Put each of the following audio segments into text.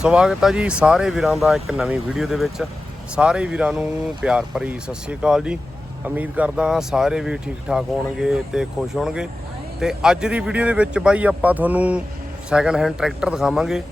ਸਵਾਗਤ ਹੈ ਜੀ ਸਾਰੇ ਵੀਰਾਂ ਦਾ ਇੱਕ ਨਵੀਂ ਵੀਡੀਓ ਦੇ ਵਿੱਚ। ਸਾਰੇ ਵੀਰਾਂ ਨੂੰ ਪਿਆਰ ਭਰੀ ਸਤਿ ਸ਼੍ਰੀ ਅਕਾਲ ਜੀ। ਉਮੀਦ ਕਰਦਾ ਸਾਰੇ ਵੀ ਠੀਕ ਠਾਕ ਹੋਣਗੇ ਤੇ ਖੁਸ਼ ਹੋਣਗੇ। ਤੇ ਅੱਜ ਦੀ ਵੀਡੀਓ ਦੇ ਵਿੱਚ ਬਾਈ ਆਪਾਂ ਤੁਹਾਨੂੰ ਸੈਕੰਡ ਹੈਂਡ ਟਰੈਕਟਰ ਦਿਖਾਵਾਂਗੇ।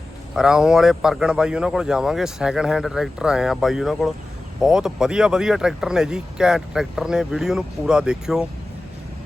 ਰਾਹੋਂ ਵਾਲੇ ਪਰਗਣ ਬਾਈ ਉਹਨਾਂ ਕੋਲ ਜਾਵਾਂਗੇ। ਸੈਕੰਡ ਹੈਂਡ ਟਰੈਕਟਰ ਆਏ ਆ ਬਾਈ ਉਹਨਾਂ ਕੋਲ। ਬਹੁਤ ਵਧੀਆ ਵਧੀਆ ਟਰੈਕਟਰ ਨੇ ਜੀ, ਘੈਂਟ ਟਰੈਕਟਰ ਨੇ। ਵੀਡੀਓ ਨੂੰ ਪੂਰਾ ਦੇਖਿਓ।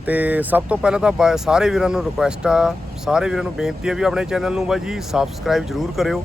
ਤੇ ਸਭ ਤੋਂ ਪਹਿਲਾਂ ਤਾਂ ਬਾ- ਸਾਰੇ ਵੀਰਾਂ ਨੂੰ ਰਿਕੁਐਸਟ ਆ। ਸਾਰੇ ਵੀਰਾਂ ਨੂੰ ਬੇਨਤੀ ਆ ਵੀ ਆਪਣੇ ਚੈਨਲ ਨੂੰ ਬਾਈ ਜੀ ਸਬਸਕ੍ਰਾਈਬ ਜਰੂਰ ਕਰਿਓ।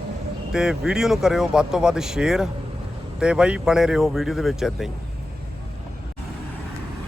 ਤੇ ਵੀਡੀਓ ਨੂੰ ਕਰਿਓ ਵੱਧ ਤੋਂ ਵੱਧ ਸ਼ੇਅਰ ਤੇ ਬਾਈ ਬਣੇ ਰਹੋ ਵੀਡੀਓ ਦੇ ਵਿੱਚ ਇਦਾਂ ਹੀ।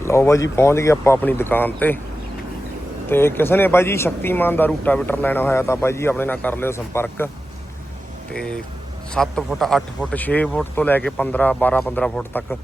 ਲਓ ਬਾਈ ਜੀ, ਪਹੁੰਚ ਗਏ ਆਪਾਂ ਆਪਣੀ ਦੁਕਾਨ ਤੇ। ਤੇ ਕਿਸੇ ਨੇ ਬਾਈ ਜੀ ਸ਼ਕਤੀਮਾਨ ਦਾ ਰੂਟਾਵੀਟਰ ਲੈਣਾ ਹੋਇਆ ਤਾਂ ਬਾਈ ਜੀ ਆਪਣੇ ਨਾਲ ਕਰ ਲਿਓ ਸੰਪਰਕ। ਤੇ 7 ਫੁੱਟ 8 ਫੁੱਟ 6 ਫੁੱਟ ਤੋਂ ਲੈ ਕੇ 15 12 15 ਫੁੱਟ ਤੱਕ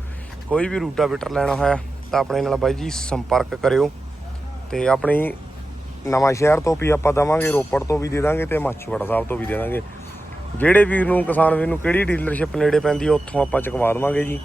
ਕੋਈ ਵੀ ਰੂਟਾਵੀਟਰ ਲੈਣਾ ਹੋਇਆ ਤਾਂ ਆਪਣੇ ਨਾਲ ਬਾਈ ਜੀ ਸੰਪਰਕ ਕਰਿਓ। ਤੇ ਆਪਣੀ ਨਵਾਂ ਸ਼ਹਿਰ ਤੋਂ ਵੀ ਆਪਾਂ ਦਵਾਂਗੇ, ਰੋਪੜ ਤੋਂ ਵੀ ਦੇ ਦਾਂਗੇ ਤੇ ਮਾਛੀਵਾੜਾ ਸਾਹਿਬ ਤੋਂ ਵੀ ਦੇ ਦਾਂਗੇ। ਜਿਹੜੇ ਵੀਰ ਨੂੰ, ਕਿਸਾਨ ਵੀਰ ਨੂੰ ਕਿਹੜੀ ਡੀਲਰਸ਼ਿਪ ਨੇੜੇ ਪੈਂਦੀ ਉੱਥੋਂ ਆਪਾਂ ਚਕਵਾ ਦਵਾਂਗੇ ਜੀ।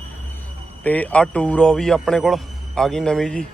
ਤੇ ਆ ਟੂਰੋ ਵੀ ਆਪਣੇ ਕੋਲ, ਆ ਗਈ ਨਵੀਂ ਜੀ।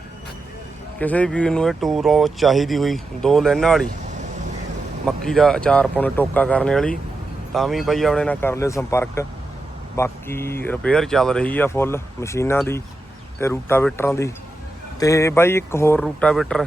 ਕਿਸੇ ਵੀਰ ਨੂੰ ਇਹ ਟੂਰ ਟੂਰੋ ਚਾਹੀਦੀ ਹੋਈ, ਦੋ ਲੈਣਾ ਵਾਲੀ। ਮੱਕੀ ਦਾ ਅਚਾਰ ਪਾਉਣ ਟੋਕਾ ਕਰਨ ਵਾਲੀ, ਤਾਂ ਵੀ ਬਾਈ ਆਪਣੇ ਨਾਲ ਕਰ ਲਿਓ ਸੰਪਰਕ। ਬਾਕੀ ਰਿਪੇਅਰ ਚੱਲ ਰਹੀ ਆ ਫੁੱਲ ਮਸ਼ੀਨਾਂ ਦੀ ਤੇ ਰੂਟਾਵੇਟਰਾਂ ਦੀ। ਤੇ ਬਾਈ ਇੱਕ ਹੋਰ ਰੂਟਾਵੇਟਰ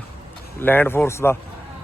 ਲੈਂਡ ਫੋਰਸ ਦਾ,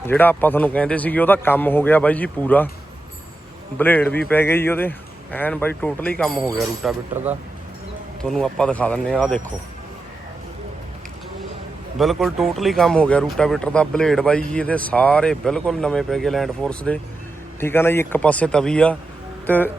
ਜਿਹੜਾ ਆਪਾਂ ਤੁਹਾਨੂੰ ਕਹਿੰਦੇ ਸੀਗੇ, ਉਹਦਾ ਕੰਮ ਹੋ ਗਿਆ ਬਾਈ ਜੀ ਪੂਰਾ। ਬਲੇਡ ਵੀ ਪੈ ਗਈ ਜੀ ਉਹਦੇ। ਐਨ ਬਾਈ ਟੋਟਲੀ ਕੰਮ ਹੋ ਗਿਆ ਰੂਟਾਵੇਟਰ ਦਾ। ਤੁਹਾਨੂੰ ਆਪਾਂ ਦਿਖਾ ਦਿੰਨੇ ਆ, ਆਹ ਦੇਖੋ। ਬਿਲਕੁਲ ਟੋਟਲੀ ਕੰਮ ਹੋ ਗਿਆ ਰੂਟਾਵੇਟਰ ਦਾ। ਬਲੇਡ ਬਾਈ ਜੀ, ਇਹਦੇ ਸਾਰੇ ਬਿਲਕੁਲ ਨਵੇਂ ਪੈ ਗਏ ਲੈਂਡ ਫੋਰਸ ਦੇ। ਠੀਕ ਆ ਨਾ ਜੀ, ਇੱਕ ਪਾਸੇ ਤਵੀ ਆ। ਤੇ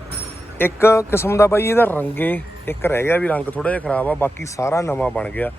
ਇੱਕ ਕਿਸਮ ਦਾ ਬਾਈ ਇਹਦਾ ਰੰਗੇ, ਇੱਕ ਰਹਿ ਗਿਆ ਵੀ ਰੰਗ ਥੋੜਾ ਜਿਹਾ ਖਰਾਬ ਆ, ਬਾਕੀ ਸਾਰਾ ਨਵਾਂ ਬਣ ਗਿਆ।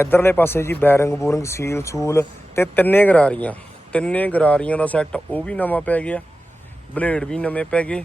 ਇਧਰਲੇ ਪਾਸੇ ਜੀ, ਬੈਰਿੰਗ ਬੂਰਿੰਗ, ਸੀਲ ਸੂਲ ਤੇ ਤਿੰਨੇ ਗਰਾਰੀਆਂ। ਤਿੰਨੇ ਗਰਾਰੀਆਂ ਦਾ ਸੈੱਟ ਉਹ ਵੀ ਨਵਾਂ ਪੈ ਗਿਆ। ਬਲੇਡ ਵੀ ਨਵੇਂ ਪੈ ਗਏ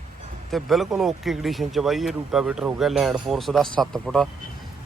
ਤੇ ਬਿਲਕੁਲ ਓਕੇ ਕੰਡੀਸ਼ਨ ਚ ਬਾਈ ਇਹ ਰੂਟਾਵੇਟਰ ਹੋ ਗਿਆ ਲੈਂਡ ਫੋਰਸ ਦਾ 7 ਫੁੱਟਾ।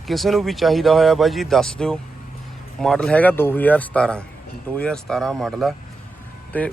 ਕਿਸੇ ਨੂੰ ਵੀ ਚਾਹੀਦਾ ਹੋਇਆ ਬਾਈ ਜੀ, ਦੱਸ ਦਿਓ। ਮਾਡਲ ਹੈਗਾ 2017 2017 ਮਾਡਲ ਆ। ਤੇ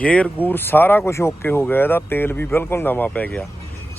ਗੇਅਰ ਗੂਰ ਸਾਰਾ ਕੁਝ ਓਕੇ ਹੋ ਗਿਆ, ਇਹਦਾ ਤੇਲ ਵੀ ਬਿਲਕੁਲ ਨਵਾਂ ਪੈ ਗਿਆ।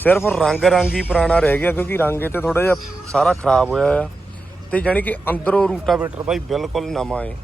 ਸਿਰਫ ਰੰਗ ਰੰਗ ਹੀ ਪੁਰਾਣਾ ਰਹਿ ਗਿਆ, ਕਿਉਂਕਿ ਰੰਗ ਇਹ ਤੇ ਥੋੜਾ ਜਿਹਾ ਸਾਰਾ ਖਰਾਬ ਹੋਇਆ ਆ। ਤੇ ਜਾਨੀ ਕਿ ਅੰਦਰੋਂ ਰੂਟਾਵੇਟਰ ਬਾਈ ਬਿਲਕੁਲ ਨਵਾਂ ਏ।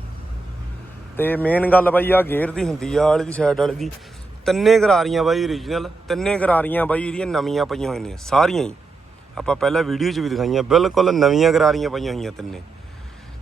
ਤੇ ਮੇਨ ਗੱਲ ਬਾਈ ਆ ਗੇਅਰ ਦੀ ਹੁੰਦੀ ਆ ਵਾਲੇ ਦੀ ਸਾਈਡ ਵਾਲੇ ਦੀ। ਤਿੰਨੇ ਗਰਾਰੀਆਂ ਬਾਈ origignal ਤਿੰਨੇ ਗਰਾਰੀਆਂ ਬਾਈ ਇਹਦੀਆਂ ਨਵੀਆਂ ਪਈਆਂ ਹੋਈਆਂ ਨੇ, ਸਾਰੀਆਂ ਹੀ। ਆਪਾਂ ਪਹਿਲਾਂ ਵੀਡੀਓ 'ਚ ਵੀ ਦਿਖਾਈਆਂ, ਬਿਲਕੁਲ ਨਵੀਆਂ ਗਰਾਰੀਆਂ ਪਈਆਂ ਹੋਈਆਂ ਤਿੰਨੇ।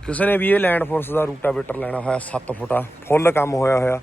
ਕਿਸੇ ਨੇ ਵੀ ਇਹ ਲੈਂਡ ਫੋਰਸ ਦਾ ਰੂਟਾਵੇਟਰ ਲੈਣਾ ਹੋਇਆ 7 ਫੁੱਟਾ, ਫੁੱਲ ਕੰਮ ਹੋਇਆ ਹੋਇਆ,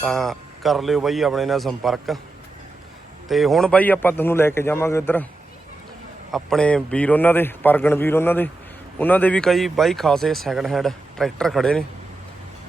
ਤਾਂ ਕਰ ਲਿਓ ਬਾਈ ਆਪਣੇ ਨਾਲ ਸੰਪਰਕ। ਤੇ ਹੁਣ ਬਾਈ ਆਪਾਂ ਤੁਹਾਨੂੰ ਲੈ ਕੇ ਜਾਵਾਂਗੇ ਉਧਰ ਆਪਣੇ ਵੀਰ ਉਹਨਾਂ ਦੇ, ਪਰਗਣ ਵੀਰ ਉਹਨਾਂ ਦੇ। ਉਹਨਾਂ ਦੇ ਵੀ ਕਈ ਬਾਈ ਖਾਸੇ ਸੈਕੰਡ ਹੈਂਡ ਟਰੈਕਟਰ ਖੜੇ ਨੇ।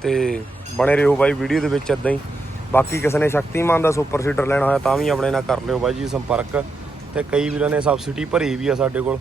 ਤੇ ਬਣੇ ਰਹੋ ਬਾਈ ਵੀਡੀਓ ਦੇ ਵਿੱਚ ਇਦਾਂ ਹੀ। ਬਾਕੀ ਕਿਸੇ ਨੇ ਸ਼ਕਤੀਮਾਨ ਦਾ ਸੁਪਰ ਸੀਡਰ ਲੈਣਾ ਹੋਇਆ ਤਾਂ ਵੀ ਆਪਣੇ ਨਾਲ ਕਰ ਲਿਓ ਬਾਈ ਜੀ ਸੰਪਰਕ। ਤੇ ਕਈ ਵੀਰਾਂ ਨੇ ਸਬਸਿਡੀ ਭਰੀ ਵੀ ਆ ਸਾਡੇ ਕੋਲ।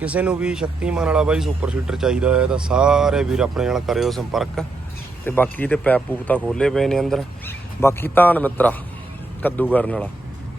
ਕਿਸੇ ਨੂੰ ਵੀ ਸ਼ਕਤੀਮਾਨ ਵਾਲਾ ਬਾਈ ਸੁਪਰ ਸੀਡਰ ਚਾਹੀਦਾ ਹੋਇਆ ਤਾਂ ਸਾਰੇ ਵੀਰ ਆਪਣੇ ਨਾਲ ਕਰਿਓ ਸੰਪਰਕ। ਤੇ ਬਾਕੀ ਤੇ ਪੈਪ ਪੂਪ ਤਾਂ ਖੋਲੇ ਪਏ ਨੇ ਅੰਦਰ। ਬਾਕੀ ਧਾਨ ਮਿੱਤਰਾ ਕੱਦੂ ਕਰਨ ਵਾਲਾ,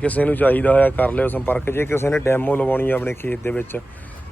ਕਿਸੇ ਨੂੰ ਚਾਹੀਦਾ ਹੋਇਆ ਕਰ ਲਿਓ ਸੰਪਰਕ। ਜੇ ਕਿਸੇ ਨੇ ਡੈਮੋ ਲਵਾਉਣੀ ਆ ਆਪਣੇ ਖੇਤ ਦੇ ਵਿੱਚ,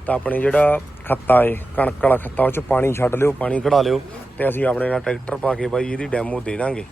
ਤਾਂ ਆਪਣੇ ਜਿਹੜਾ ਖੱਤਾ ਏ, ਕਣਕ ਵਾਲਾ ਖੱਤਾ, ਉਹ ਚ ਪਾਣੀ ਛੱਡ ਲਿਓ, ਪਾਣੀ ਕਢਾ ਲਿਓ ਤੇ ਅਸੀਂ ਆਪਣੇ ਨਾਲ ਟਰੈਕਟਰ ਪਾ ਕੇ ਬਾਈ ਇਹਦੀ ਡੈਮੋ ਦੇ ਦਾਂਗੇ।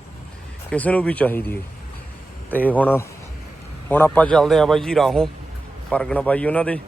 ਕਿਸੇ ਨੂੰ ਵੀ ਚਾਹੀਦੀ ਹੈ ਤੇ ਹੁਣ ਹੁਣ ਆਪਾਂ ਚੱਲਦੇ ਆਂ ਬਾਈ ਜੀ ਰਾਹੋਂ, ਪਰਗਣ ਬਾਈ ਉਹਨਾਂ ਦੇ।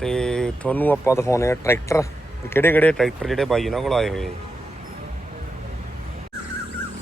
ਤੇ ਤੁਹਾਨੂੰ ਆਪਾਂ ਦਿਖਾਉਨੇ ਆ ਟਰੈਕਟਰ ਕਿਹੜੇ ਕਿਹੜੇ ਟਰੈਕਟਰ ਜਿਹੜੇ ਬਾਈ ਉਹਨਾਂ ਕੋਲ ਆਏ ਹੋਏ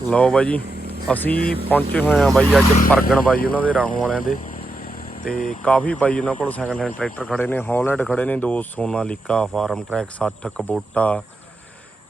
ਲਓ ਬਾਈ ਜੀ, ਅਸੀਂ ਪਹੁੰਚੇ ਹੋਏ ਆ ਬਾਈ ਅੱਜ ਪਰਗਣ ਬਾਈ ਉਹਨਾਂ ਦੇ ਰਾਹੋਂ ਵਾਲਿਆਂ ਦੇ। ਤੇ ਕਾਫੀ ਬਾਈ ਉਹਨਾਂ ਕੋਲ ਸੈਕੰਡ ਹੈਂਡ ਟਰੈਕਟਰ ਖੜੇ ਨੇ ਹੌਲੈਂਡ ਖੜੇ ਨੇ, ਦੋ ਸੋਨਾਲੀਕਾ ਫਾਰਮ ਟਰੈਕ 60 ਕਬੋਟਾ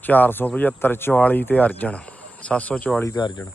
475 44 ਤੇ ਅਰਜਨ 744 ਤੇ ਅਰਜਨ।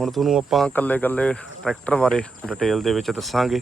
ਹੁਣ ਤੁਹਾਨੂੰ ਆਪਾਂ ਕੱਲੇ ਕੱਲੇ ਟਰੈਕਟਰ ਬਾਰੇ ਡਿਟੇਲ ਦੇ ਵਿੱਚ ਦੱਸਾਂਗੇ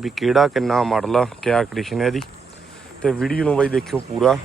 ਵੀ ਕਿਹੜਾ ਕਿੰਨਾ ਮਾਡਲ ਆ, ਕਿਆ ਕੰਡੀਸ਼ਨ ਹੈ ਇਹਦੀ। ਤੇ ਵੀਡੀਓ ਨੂੰ ਬਾਈ ਦੇਖਿਓ ਪੂਰਾ।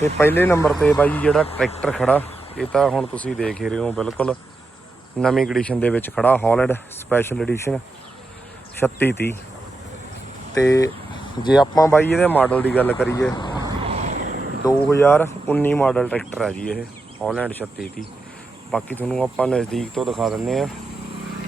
ਤੇ ਪਹਿਲੇ ਨੰਬਰ ਤੇ ਬਾਈ ਜਿਹੜਾ ਟਰੈਕਟਰ ਖੜਾ, ਇਹ ਤਾਂ ਹੁਣ ਤੁਸੀਂ ਦੇਖ ਹੀ ਰਹੇ ਹੋ ਬਿਲਕੁਲ। ਨਵੀਂ ਕੰਡੀਸ਼ਨ ਦੇ ਵਿੱਚ ਖੜਾ ਹਾਲੈਂਡ ਸਪੈਸ਼ਲ ਐਡੀਸ਼ਨ 3630 ਤੇ ਜੇ ਆਪਾਂ ਬਾਈ ਇਹਦੇ ਮਾਡਲ ਦੀ ਗੱਲ ਕਰੀਏ 2019 ਮਾਡਲ ਟਰੈਕਟਰ ਹੈ ਜੀ ਇਹ ਹਾਲੈਂਡ 3630 ਬਾਕੀ ਤੁਹਾਨੂੰ ਆਪਾਂ ਨਜ਼ਦੀਕ ਤੋਂ ਦਿਖਾ ਦਿੰਨੇ ਆ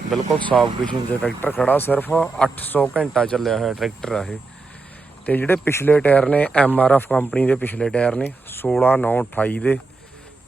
ਬਿਲਕੁਲ ਸਾਫ਼ ਕੰਡੀਸ਼ਨ 'ਚ ਟਰੈਕਟਰ ਖੜਾ, ਸਿਰਫ 800 ਘੰਟਾ ਚੱਲਿਆ ਹੋਇਆ ਟਰੈਕਟਰ ਆ ਇਹ। ਤੇ ਜਿਹੜੇ ਪਿਛਲੇ ਟਾਇਰ ਨੇ ਐਫ ਕੰਪਨੀ ਦੇ ਪਿਛਲੇ ਟਾਇਰ ਨੇ 16 9 28 ਦੇ।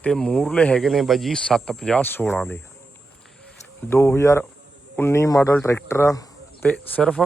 ਤੇ ਮੂਰਲੇ ਹੈਗੇ ਨੇ ਬਾਈ ਜੀ 750 16 ਦੇ। 2019 ਮਾਡਲ ਟਰੈਕਟਰ ਆ ਤੇ ਸਿਰਫ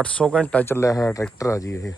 800 ਘੰਟਾ ਚੱਲਿਆ ਹੋਇਆ ਟਰੈਕਟਰ ਆ ਜੀ ਇਹ।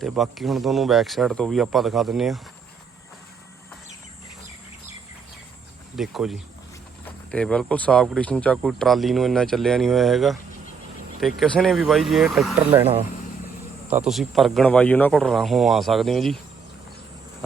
ਤੇ ਬਾਕੀ ਹੁਣ ਤੁਹਾਨੂੰ ਬੈਕ ਸਾਈਡ ਤੋਂ ਵੀ ਆਪਾਂ ਦਿਖਾ ਦਿੰਨੇ ਆ ਦੇਖੋ ਜੀ। ਤੇ ਬਿਲਕੁਲ ਸਾਫ਼ ਕੰਡੀਸ਼ਨ ਚ ਆ, ਕੋਈ ਟਰਾਲੀ ਨੂੰ ਇੰਨਾ ਚੱਲਿਆ ਨਹੀਂ ਹੋਇਆ ਹੈਗਾ। ਤੇ ਕਿਸੇ ਨੇ ਵੀ ਬਾਈ ਜੀ ਇਹ ਟਰੈਕਟਰ ਲੈਣਾ, ਤਾਂ ਤੁਸੀਂ ਪਰਗਣ ਬਾਈ ਉਹਨਾਂ ਕੋਲ ਰਾਹੋਂ ਆ ਸਕਦੇ ਹੋ ਜੀ।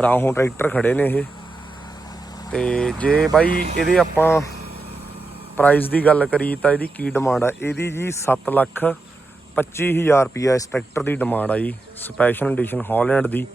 ਰਾਹੋਂ ਟਰੈਕਟਰ ਖੜੇ ਨੇ ਇਹ। ਤੇ ਜੇ ਬਾਈ ਇਹਦੇ ਆਪਾਂ ਪ੍ਰਾਈਸ ਦੀ ਗੱਲ ਕਰੀ ਤਾਂ ਇਹਦੀ ਕੀ ਡਿਮਾਂਡ ਆ? ਇਹਦੀ ਜੀ 7 ਲੱਖ 25000 ਰੁਪਿਆ ਇਸ ਟਰੈਕਟਰ ਦੀ ਡਿਮਾਂਡ ਆ ਜੀ। ਸਪੈਸ਼ਲ ਐਡੀਸ਼ਨ ਹਾਲੈਂਡ ਦੀ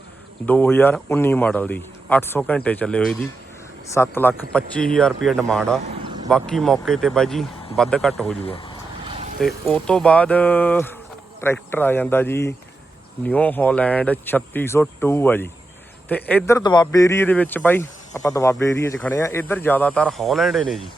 2019 ਮਾਡਲ ਦੀ। 800 ਘੰਟੇ ਚੱਲੇ ਹੋਏ ਦੀ। 7 ਲੱਖ 25000 ਰੁਪਿਆ ਡਿਮਾਂਡ ਆ। ਬਾਕੀ ਮੌਕੇ ਤੇ ਬਾਈ ਜੀ ਵੱਧ ਘੱਟ ਹੋ ਜਾਊਗਾ ਤੇ ਉਸ ਤੋਂ ਬਾਅਦ ਟਰੈਕਟਰ ਆ ਜਾਂਦਾ ਜੀ ਨਿਊ ਹਾਲੈਂਡ 3602 ਆ ਜੀ। ਤੇ ਇੱਧਰ ਦਵਾਬੇ ਏਰੀਏ ਦੇ ਵਿੱਚ ਬਾਈ, ਆਪਾਂ ਦਵਾਬੇ ਏਰੀਏ 'ਚ ਖੜੇ ਆ। ਇੱਧਰ ਜ਼ਿਆਦਾਤਰ ਹਾਲੈਂਡ ਨੇ ਜੀ।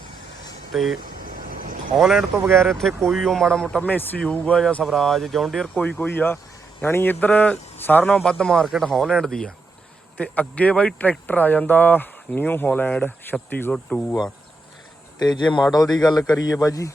ਤੇ ਹਾਲੈਂਡ ਤੋਂ ਬਗੈਰ ਇੱਥੇ ਕੋਈ ਉਹ ਮਾੜਾ ਮੋਟਾ ਮੇਸੀ ਹੋਊਗਾ ਜਾਂ ਸਵਰਾਜ ਜੌਂਡੀਅਰ ਕੋਈ ਕੋਈ ਆ। ਯਾਨੀ ਇੱਧਰ ਸਾਰਿਆਂ ਨਾਲੋਂ ਵੱਧ ਮਾਰਕੀਟ ਹਾਲੈਂਡ ਦੀ ਆ। ਤੇ ਅੱਗੇ ਬਾਈ ਟਰੈਕਟਰ ਆ ਜਾਂਦਾ ਨਿਊ ਹਾਲੈਂਡ 3602 ਆ। ਤੇ ਜੇ ਮਾਡਲ ਦੀ ਗੱਲ ਕਰੀਏ ਬਾਜੀ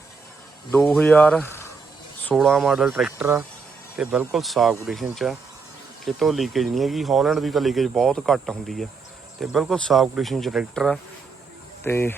2016 ਮਾਡਲ ਟਰੈਕਟਰ ਆ ਤੇ ਬਿਲਕੁਲ ਸਾਫ਼ ਕੰਡੀਸ਼ਨ ਚ ਆ। ਕਿਤੋਂ ਲੀਕੇਜ ਨਹੀਂ ਹੈਗੀ, ਹਾਲੈਂਡ ਦੀ ਤਾਂ ਲੀਕੇਜ ਬਹੁਤ ਘੱਟ ਹੁੰਦੀ ਆ। ਤੇ ਬਿਲਕੁਲ ਸਾਫ਼ ਕੰਡੀਸ਼ਨ ਚ ਟਰੈਕਟਰ ਆ। ਤੇ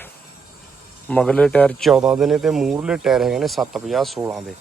ਮਗਲੇ ਟਾਇਰ 14 ਦੇ ਨੇ ਤੇ ਮੂਰਲੇ ਟਾਇਰ ਹੈਗੇ ਨੇ 750 16 ਦੇ।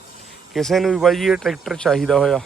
ਕਿਸੇ ਨੂੰ ਵੀ ਬਾਈ ਜੀ ਇਹ ਟਰੈਕਟਰ ਚਾਹੀਦਾ ਹੋਇਆ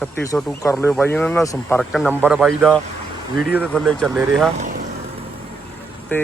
3602 ਕਰ ਲਿਓ ਬਾਈ, ਇਹਨਾਂ ਨਾਲ ਸੰਪਰਕ, ਨੰਬਰ ਬਾਈ ਦਾ ਵੀਡੀਓ ਦੇ ਥੱਲੇ ਚੱਲੇ ਰਿਹਾ ਤੇ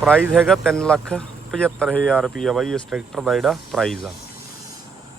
ਪ੍ਰਾਈਸ ਹੈਗਾ 3 ਲੱਖ 75000 ਰੁਪਈਆ ਬਾਈ, ਇਸ ਟਰੈਕਟਰ ਦਾ ਜਿਹੜਾ ਪ੍ਰਾਈਸ ਆ।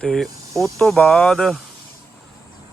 ਤੇ ਉਸ ਤੋਂ ਬਾਅਦ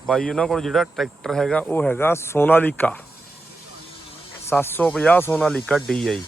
ਬਾਈ, ਉਹਨਾਂ ਕੋਲ ਜਿਹੜਾ ਟਰੈਕਟਰ ਹੈਗਾ, ਉਹ ਹੈਗਾ ਸੋਨਾਲੀਕਾ। 750 ਸੋਨਾਲੀਕਾ DI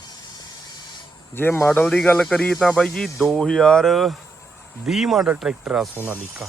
ਜੇ ਮਾਡਲ ਦੀ ਗੱਲ ਕਰੀਏ ਤਾਂ ਬਾਈ ਜੀ 2020 ਮਾਡਲ ਟਰੈਕਟਰ ਆ ਸੋਨਾਲੀਕਾ।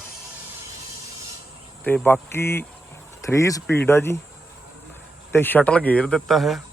ਤੇ ਬਾਕੀ 3 ਸਪੀਡ ਆ ਜੀ। ਤੇ ਸ਼ਟਲ ਗੇਅਰ ਦਿੱਤਾ ਹੈ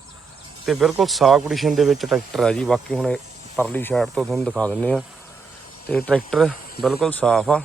ਤੇ ਬਿਲਕੁਲ ਸਾਫ਼ ਕੰਡੀਸ਼ਨ ਦੇ ਵਿੱਚ ਟਰੈਕਟਰ ਆ ਜੀ। ਬਾਕੀ ਹੁਣ ਇਹ ਪਰਲੀ ਸਾਈਡ ਤੋਂ ਤੁਹਾਨੂੰ ਦਿਖਾ ਦਿੰਨੇ ਆ ਤੇ ਟਰੈਕਟਰ ਬਿਲਕੁਲ ਸਾਫ਼ ਆ।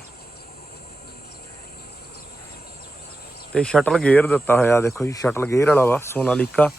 ਤੇ ਸ਼ਟਲ ਗੇਅਰ ਦਿੱਤਾ ਹੋਇਆ, ਦੇਖੋ ਜੀ, ਸ਼ਟਲ ਗੇਅਰ ਵਾਲਾ ਵਾ, ਸੋਨਾਲੀਕਾ।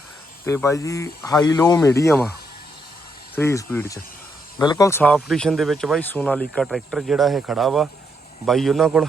ਤੇ ਬਾਈ ਜੀ ਹਾਈ ਲੋ ਮੀਡੀਅਮ ਆ 3 ਸਪੀਡ ਚ। ਬਿਲਕੁਲ ਸਾਫ਼ ਕੰਡੀਸ਼ਨ ਦੇ ਵਿੱਚ ਬਾਈ ਸੋਨਾਲੀਕਾ ਟਰੈਕਟਰ ਜਿਹੜਾ ਇਹ ਖੜਾ ਵਾ, ਬਾਈ ਉਹਨਾਂ ਕੋਲ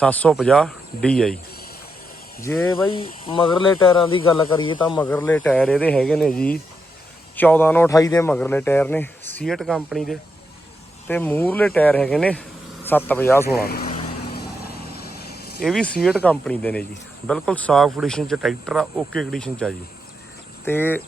750 DI ਜੇ ਬਾਈ ਮਗਰਲੇ ਟਾਇਰਾਂ ਦੀ ਗੱਲ ਕਰੀਏ ਤਾਂ ਮਗਰਲੇ ਟਾਇਰ ਇਹਦੇ ਹੈਗੇ ਨੇ ਜੀ। 14 ਨੂੰ 28 ਦੇ ਮਗਰਲੇ ਟਾਇਰ ਨੇ ਸੀਟ ਕੰਪਨੀ ਦੇ। ਤੇ ਮੂਰਲੇ ਟਾਇਰ ਹੈਗੇ ਨੇ 750 16 ਦੇ। ਇਹ ਵੀ ਸੀਟ ਕੰਪਨੀ ਦੇ ਨੇ ਜੀ। ਬਿਲਕੁਲ ਸਾਫ਼ ਕੰਡੀਸ਼ਨ ਚ ਟਰੈਕਟਰ ਆ ਓਕੇ ਕੰਡੀਸ਼ਨ ਚ ਆ ਜੀ। ਤੇ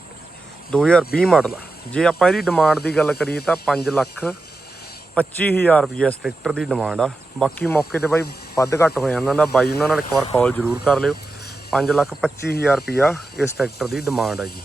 2020 ਮਾਡਲ ਆ। ਜੇ ਆਪਾਂ ਇਹਦੀ ਡਿਮਾਂਡ ਦੀ ਗੱਲ ਕਰੀਏ ਤਾਂ 5 ਲੱਖ 25000 ਰੁਪਏ ਇਸ ਟਰੈਕਟਰ ਦੀ ਡਿਮਾਂਡ ਆ। ਬਾਕੀ ਮੌਕੇ ਤੇ ਬਾਈ ਵੱਧ ਘੱਟ ਹੋ ਜਾਂਦਾ ਦਾ ਬਾਈ ਉਹਨਾਂ ਨਾਲ ਇੱਕ ਵਾਰ ਕਾਲ ਜ਼ਰੂਰ ਕਰ ਲਿਓ। 5 ਲੱਖ 25000 ਰੁਪਿਆ ਇਸ ਟਰੈਕਟਰ ਦੀ ਡਿਮਾਂਡ ਆ ਜੀ।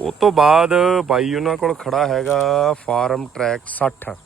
ਉਸ ਤੋਂ ਬਾਅਦ ਬਾਈ ਉਹਨਾਂ ਕੋਲ ਖੜਾ ਹੈਗਾ ਫਾਰਮ ਟਰੈਕ 60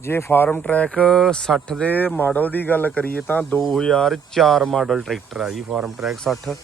ਜੇ ਫਾਰਮ ਟਰੈਕ 60 ਦੇ ਮਾਡਲ ਦੀ ਗੱਲ ਕਰੀਏ ਤਾਂ 2004 ਮਾਡਲ ਟਰੈਕਟਰ ਆ ਜੀ, ਫਾਰਮ ਟਰੈਕ 60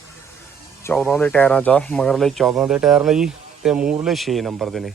14 ਦੇ ਟਾਇਰਾਂ 'ਚ ਆ, ਮਗਰਲੇ 14 ਦੇ ਟਾਇਰ ਨੇ ਜੀ, ਤੇ ਮੂਰਲੇ 6 ਨੰਬਰ ਦੇ ਨੇ।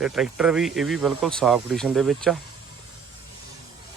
ਤੇ ਟਰੈਕਟਰ ਵੀ, ਇਹ ਵੀ ਬਿਲਕੁਲ ਸਾਫ਼ ਕੰਡੀਸ਼ਨ ਦੇ ਵਿੱਚ ਆ।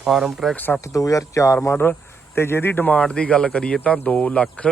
ਫਾਰਮ ਟਰੈਕ 60 2004 ਮਾਡਲ ਤੇ ਜਿਹਦੀ ਡਿਮਾਂਡ ਦੀ ਗੱਲ ਕਰੀਏ ਤਾਂ 2 ਲੱਖ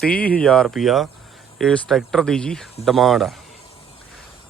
30000 ਰੁਪਿਆ ਇਸ ਟਰੈਕਟਰ ਦੀ ਜੀ ਡਿਮਾਂਡ ਆ।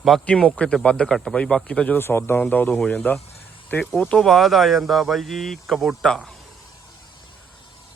ਬਾਕੀ ਮੌਕੇ ਤੇ ਵੱਧ ਘੱਟ ਬਾਈ, ਬਾਕੀ ਤਾਂ ਜਦੋਂ ਸੌਦਾ ਹੁੰਦਾ ਉਦੋਂ ਹੋ ਜਾਂਦਾ। ਤੇ ਉਹ ਤੋਂ ਬਾਅਦ ਆ ਜਾਂਦਾ ਬਾਈ ਜੀ ਕਬੋਟਾ।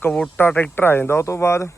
ਕਬੋਟਾ ਟਰੈਕਟਰ ਆ ਜਾਂਦਾ ਉਹ ਤੋਂ ਬਾਅਦ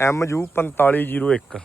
MU 4501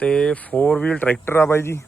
ਤੇ 4 ਵੀਲ ਟਰੈਕਟਰ ਆ ਬਾਈ ਜੀ।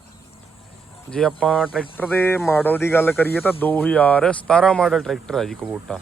ਜੇ ਆਪਾਂ ਟਰੈਕਟਰ ਦੇ ਮਾਡਲ ਦੀ ਗੱਲ ਕਰੀਏ ਤਾਂ 2017 ਮਾਡਲ ਟਰੈਕਟਰ ਆ ਜੀ ਕਬੋਟਾ।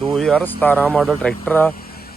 2017 ਮਾਡਲ ਟਰੈਕਟਰ ਆ।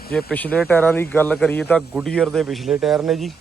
ਜੇ ਪਿਛਲੇ ਟਾਇਰਾਂ ਦੀ ਗੱਲ ਕਰੀਏ ਤਾਂ ਗੁੱਡੀਅਰ ਦੇ ਪਿਛਲੇ ਟਾਇਰ ਨੇ ਜੀ।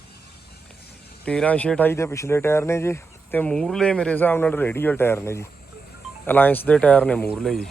13628 ਦੇ ਪਿਛਲੇ ਟਾਇਰ ਨੇ ਜੀ। ਤੇ ਮੂਰਲੇ ਮੇਰੇ ਹਿਸਾਬ ਨਾਲ ਰੇਡੀਅਲ ਟਾਇਰ ਨੇ ਜੀ। ਅਲਾਈਅੰਸ ਦੇ ਟਾਇਰ ਨੇ ਮੂਰਲੇ ਜੀ।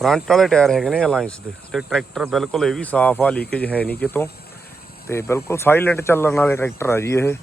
ਫਰੰਟ ਵਾਲੇ ਟਾਇਰ ਹੈਗੇ ਨੇ ਅਲਾਈਅੰਸ ਦੇ। ਤੇ ਟਰੈਕਟਰ ਬਿਲਕੁਲ ਇਹ ਵੀ ਸਾਫ਼ ਆ, ਲੀਕੇਜ ਹੈ ਨਹੀਂ ਕਿਤੋਂ। ਤੇ ਬਿਲਕੁਲ ਸਾਇਲੈਂਟ ਚੱਲਣ ਵਾਲੇ ਟਰੈਕਟਰ ਆ ਜੀ ਇਹ।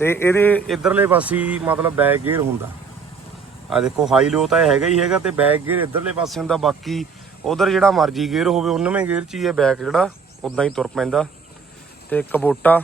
ਤੇ ਇਹਦੇ ਇਧਰਲੇ ਪਾਸੇ ਮਤਲਬ ਬੈਕ ਗੇਅਰ ਹੁੰਦਾ। ਆ ਦੇਖੋ ਹਾਈ ਲੋ ਤਾਂ ਇਹ ਹੈਗਾ ਹੀ ਹੈਗਾ ਤੇ ਬੈਕ ਗੇਅਰ ਇਧਰਲੇ ਪਾਸੇ ਹੁੰਦਾ, ਬਾਕੀ ਉਧਰ ਜਿਹੜਾ ਮਰਜ਼ੀ ਗੇਅਰ ਹੋਵੇ, ਉਹਨਵੇਂ ਗੇਅਰ 'ਚ ਹੀ ਇਹ ਬੈਕ ਜਿਹੜਾ ਉਦਾਂ ਹੀ ਤੁਰ ਪੈਂਦਾ। ਤੇ ਕਬੋਟਾ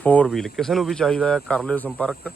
4 ਵੀਲ ਕਿਸੇ ਨੂੰ ਵੀ ਚਾਹੀਦਾ ਹੈ, ਕਰ ਲਿਓ ਸੰਪਰਕ।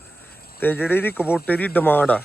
ਤੇ ਜਿਹੜੀ ਇਹਦੀ ਕਬੋਟੇ ਦੀ ਡਿਮਾਂਡ ਆ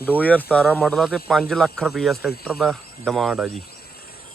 2017 ਮਾਡਲ ਆ ਤੇ 5 ਲੱਖ ਰੁਪਈਆ ਇਸ ਟਰੈਕਟਰ ਦਾ ਡਿਮਾਂਡ ਆ ਜੀ।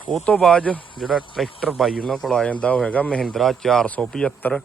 ਉਹ ਤੋਂ ਬਾਅਦ ਜਿਹੜਾ ਟਰੈਕਟਰ ਬਾਈ ਉਹਨਾਂ ਕੋਲ ਆ ਜਾਂਦਾ, ਉਹ ਹੈਗਾ ਮਹਿੰਦਰਾ 475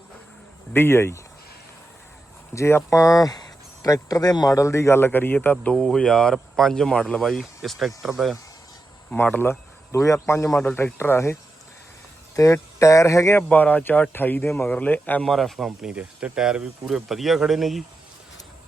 DI ਜੇ ਆਪਾਂ ਟਰੈਕਟਰ ਦੇ ਮਾਡਲ ਦੀ ਗੱਲ ਕਰੀਏ ਤਾਂ 2005 ਮਾਡਲ ਬਾਈ, ਇਸ ਟਰੈਕਟਰ ਦਾ ਮਾਡਲ 2005 ਮਾਡਲ ਟਰੈਕਟਰ ਆ ਇਹ। ਤੇ ਟਾਇਰ ਹੈਗੇ ਆ 12 4 28 ਦੇ ਮਗਰਲੇ MRF ਕੰਪਨੀ ਦੇ। ਤੇ ਟਾਇਰ ਵੀ ਪੂਰੇ ਵਧੀਆ ਖੜੇ ਨੇ ਜੀ।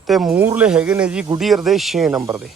ਤੇ ਮੂਰਲੇ ਹੈਗੇ ਨੇ ਜੀ ਗੁਡੀਅਰ ਦੇ 6 ਨੰਬਰ ਦੇ।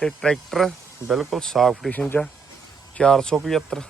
ਤੇ ਟਰੈਕਟਰ ਬਿਲਕੁਲ ਸਾਫ਼ ਕੰਡੀਸ਼ਨ 'ਚ ਆ 475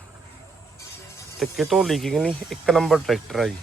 ਤੇ ਕਿਤੋਂ ਲੀਕਿੰਗ ਨਹੀਂ, ਇੱਕ ਨੰਬਰ ਟਰੈਕਟਰ ਆ ਜੀ।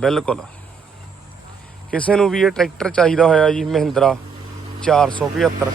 ਬਿਲਕੁਲ। ਕਿਸੇ ਨੂੰ ਵੀ ਇਹ ਟਰੈਕਟਰ ਚਾਹੀਦਾ ਹੋਇਆ ਜੀ ਮਹਿੰਦਰਾ 475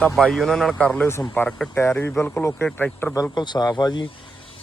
ਤਾਂ ਬਾਈ ਉਹਨਾਂ ਨਾਲ ਕਰ ਲਿਓ ਸੰਪਰਕ। ਟਾਇਰ ਵੀ ਬਿਲਕੁਲ ਓਕੇ ਟਰੈਕਟਰ ਬਿਲਕੁਲ ਸਾਫ਼ ਆ ਜੀ।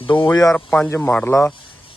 2005 ਮਾਡਲ ਆ।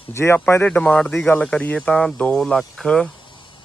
ਜੇ ਆਪਾਂ ਇਹਦੇ ਡਿਮਾਂਡ ਦੀ ਗੱਲ ਕਰੀਏ ਤਾਂ 2 ਲੱਖ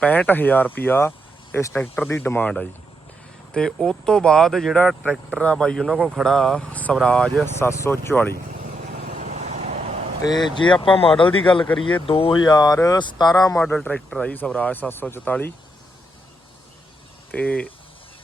65000 ਰੁਪਿਆ ਇਸ ਟਰੈਕਟਰ ਦੀ ਡਿਮਾਂਡ ਆ ਜੀ। ਤੇ ਉਸ ਤੋਂ ਬਾਅਦ ਜਿਹੜਾ ਟਰੈਕਟਰ ਆ ਬਾਈ ਉਹਨਾਂ ਕੋਲ ਖੜਾ ਸਵਰਾਜ 744 ਤੇ ਜੇ ਆਪਾਂ ਮਾਡਲ ਦੀ ਗੱਲ ਕਰੀਏ 2017 ਮਾਡਲ ਟਰੈਕਟਰ ਆ ਜੀ, ਸਵਰਾਜ 744 ਤੇ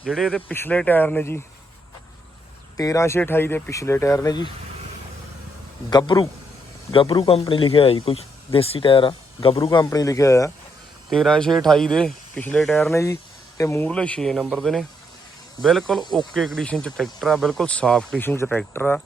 ਜਿਹੜੇ ਇਹਦੇ ਪਿਛਲੇ ਟਾਇਰ ਨੇ ਜੀ 13628 ਦੇ ਪਿਛਲੇ ਟਾਇਰ ਨੇ ਜੀ। ਗੱਭਰੂ ਗੱਭਰੂ ਕੰਪਨੀ ਲਿਖਿਆ ਹੈ ਜੀ ਕੁਝ ਦੇਸੀ ਟਾਇਰ ਆ। ਗੱਭਰੂ ਕੰਪਨੀ ਲਿਖਿਆ ਹੋਇਆ। 13628 ਦੇ ਪਿਛਲੇ ਟਾਇਰ ਨੇ ਜੀ, ਤੇ ਮੂਰਲੇ 6 ਨੰਬਰ ਦੇ ਨੇ। ਬਿਲਕੁਲ ਓਕੇ ਕੰਡੀਸ਼ਨ ਚ ਟਰੈਕਟਰ ਆ, ਬਿਲਕੁਲ ਸਾਫ਼ ਕੰਡੀਸ਼ਨ ਚ ਟਰੈਕਟਰ ਆ।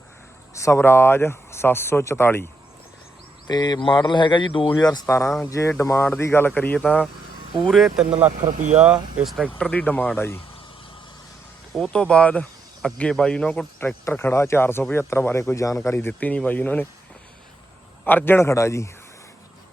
ਸਵਰਾਜ 744 ਤੇ ਮਾਡਲ ਹੈਗਾ ਜੀ 2017 ਜੇ ਡਿਮਾਂਡ ਦੀ ਗੱਲ ਕਰੀਏ ਤਾਂ ਪੂਰੇ 3 ਲੱਖ ਰੁਪਈਆ ਇਸ ਟਰੈਕਟਰ ਦੀ ਡਿਮਾਂਡ ਆ ਜੀ। ਉਹ ਤੋਂ ਬਾਅਦ ਅੱਗੇ ਬਾਈ ਉਹਨਾਂ ਕੋਲ ਟਰੈਕਟਰ ਖੜਾ 475 ਬਾਰੇ ਕੋਈ ਜਾਣਕਾਰੀ ਦਿੱਤੀ ਨਹੀਂ ਬਾਈ ਉਹਨਾਂ ਨੇ। ਅਰਜਨ ਖੜਾ ਜੀ।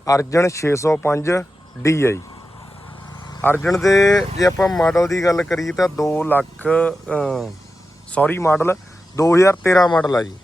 ਅਰਜਨ 605 ਜੀ ਅਰਜਨ ਦੇ ਜੇ ਆਪਾਂ ਮਾਡਲ ਦੀ ਗੱਲ ਕਰੀਏ ਤਾਂ 2 ਲੱਖ ਸੌਰੀ ਮਾਡਲ 2013 ਮਾਡਲ ਆ ਜੀ।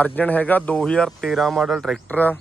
ਅਰਜਨ ਹੈਗਾ 2013 ਮਾਡਲ ਟਰੈਕਟਰ ਆ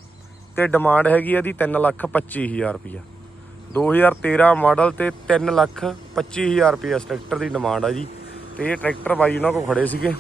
ਤੇ ਡਿਮਾਂਡ ਹੈਗੀ ਇਹਦੀ 3 ਲੱਖ 25000 ਰੁਪਈਆ। 2013 ਮਾਡਲ ਤੇ 3 ਲੱਖ 25000 ਰੁਪਈਆ ਇਸ ਟਰੈਕਟਰ ਦੀ ਡਿਮਾਂਡ ਆ ਜੀ। ਤੇ ਇਹ ਟਰੈਕਟਰ ਬਾਈ ਉਹਨਾਂ ਕੋਲ ਖੜੇ ਸੀਗੇ।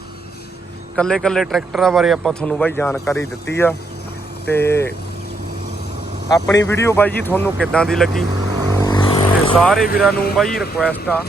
ਕੱਲੇ ਕੱਲੇ ਟਰੈਕਟਰਾਂ ਬਾਰੇ ਆਪਾਂ ਤੁਹਾਨੂੰ ਬਾਈ ਜਾਣਕਾਰੀ ਦਿੱਤੀ ਆ। ਤੇ ਆਪਣੀ ਵੀਡੀਓ ਬਾਈ ਜੀ ਤੁਹਾਨੂੰ ਕਿੱਦਾਂ ਦੀ ਲੱਗੀ? ਤੇ ਸਾਰੇ ਵੀਰਾਂ ਨੂੰ ਬਾਈ ਰਿਕੁਐਸਟ ਆ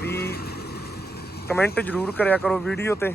ਵੀ ਕਮੈਂਟ ਜਰੂਰ ਕਰਿਆ ਕਰੋ ਵੀਡੀਓ ਤੇ।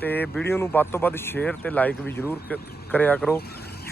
ਤੇ ਵੀਡੀਓ ਨੂੰ ਵੱਧ ਤੋਂ ਵੱਧ ਸ਼ੇਅਰ ਤੇ ਲਾਈਕ ਵੀ ਜਰੂਰ ਕ- ਕਰਿਆ ਕਰੋ।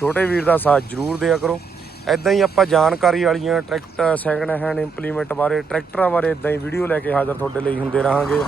ਛੋਟੇ ਵੀਰ ਦਾ ਸਾਥ ਜਰੂਰ ਦਿਆ ਕਰੋ। ਐਦਾਂ ਹੀ ਆਪਾਂ ਜਾਣਕਾਰੀ ਵਾਲੀਆਂ ਟਰੈਕਟਰ ਸੈਕਿੰਡ ਹੈਂਡ ਇੰਪਲੀਮੈਂਟ ਬਾਰੇ, ਟਰੈਕਟਰਾਂ ਬਾਰੇ ਇਦਾਂ ਹੀ ਵੀਡੀਓ ਲੈ ਕੇ ਹਾਜ਼ਰ ਤੁਹਾਡੇ ਲਈ ਹੁੰਦੇ ਰਹਾਂਗੇ।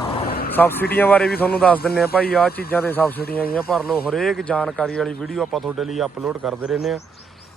ਸਬਸਿਡੀਆਂ ਬਾਰੇ ਵੀ ਤੁਹਾਨੂੰ ਦੱਸ ਦਿੰਨੇ ਆ ਭਾਈ, ਆਹ ਚੀਜ਼ਾਂ ਤੇ ਸਬਸਿਡੀਆਂ ਆਈਆਂ। ਭਰ ਲਓ, ਹਰੇਕ ਜਾਣਕਾਰੀ ਵਾਲੀ ਵੀਡੀਓ ਆਪਾਂ ਤੁਹਾਡੇ ਲਈ ਅਪਲੋਡ ਕਰਦੇ ਰਹਿੰਦੇ ਆ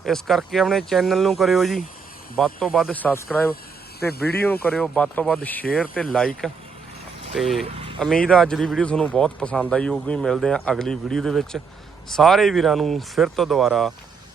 ਇਸ ਕਰਕੇ ਆਪਣੇ ਚੈਨਲ ਨੂੰ ਕਰਿਓ ਜੀ, ਵੱਧ ਤੋਂ ਵੱਧ ਸਬਸਕ੍ਰਾਈਬ ਤੇ ਵੀਡੀਓ ਨੂੰ ਕਰਿਓ, ਵੱਧ ਤੋਂ ਵੱਧ ਸ਼ੇਅਰ ਤੇ ਲਾਈਕ ਤੇ ਉਮੀਦ ਆ ਅੱਜ ਦੀ ਵੀਡੀਓ ਤੁਹਾਨੂੰ ਬਹੁਤ ਪਸੰਦ ਆਈ ਹੋਊਗੀ। ਮਿਲਦੇ ਆ ਅਗਲੀ ਵੀਡੀਓ ਦੇ ਵਿੱਚ। ਸਾਰੇ ਵੀਰਾਂ ਨੂੰ ਫਿਰ ਤੋਂ ਦੁਬਾਰਾ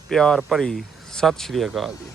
ਪਿਆਰ ਭਰੀ ਸਤਿ ਸ਼੍ਰੀ ਅਕਾਲ ਜੀ।